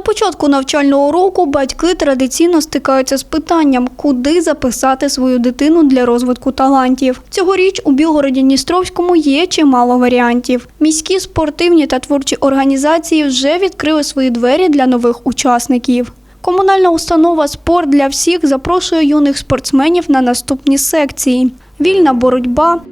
На початку навчального року батьки традиційно стикаються з питанням, куди записати свою дитину для розвитку талантів. Цьогоріч у Білгороді Дністровському є чимало варіантів. Міські спортивні та творчі організації вже відкрили свої двері для нових учасників. Комунальна установа Спорт для всіх запрошує юних спортсменів на наступні секції: вільна боротьба,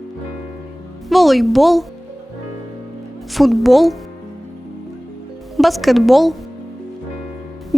волейбол, футбол, баскетбол.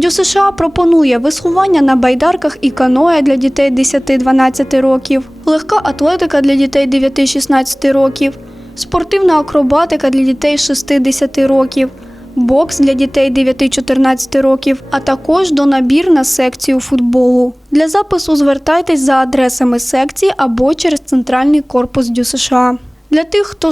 Дю США пропонує веслування на байдарках і каное для дітей 10-12 років, легка атлетика для дітей 9-16 років, спортивна акробатика для дітей 6-10 років, бокс для дітей 9-14 років, а також донабір на секцію футболу. Для запису звертайтесь за адресами секції або через центральний корпус Дю США. Для тих, хто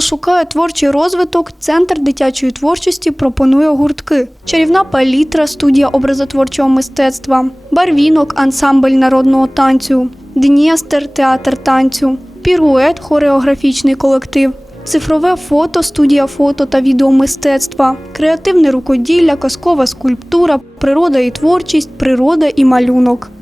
шукає творчий розвиток, центр дитячої творчості пропонує гуртки: чарівна палітра, студія образотворчого мистецтва, барвінок, ансамбль народного танцю, Дністер, театр танцю, пірует, хореографічний колектив. Цифрове фото, студія фото та відеомистецтва, креативне рукоділля, казкова скульптура, природа і творчість, природа і малюнок,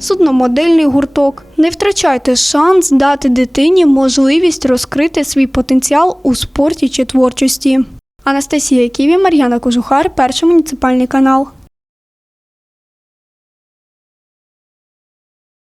судномодельний гурток. Не втрачайте шанс дати дитині можливість розкрити свій потенціал у спорті чи творчості. Анастасія Ківі, Мар'яна Кожухар, перший муніципальний канал.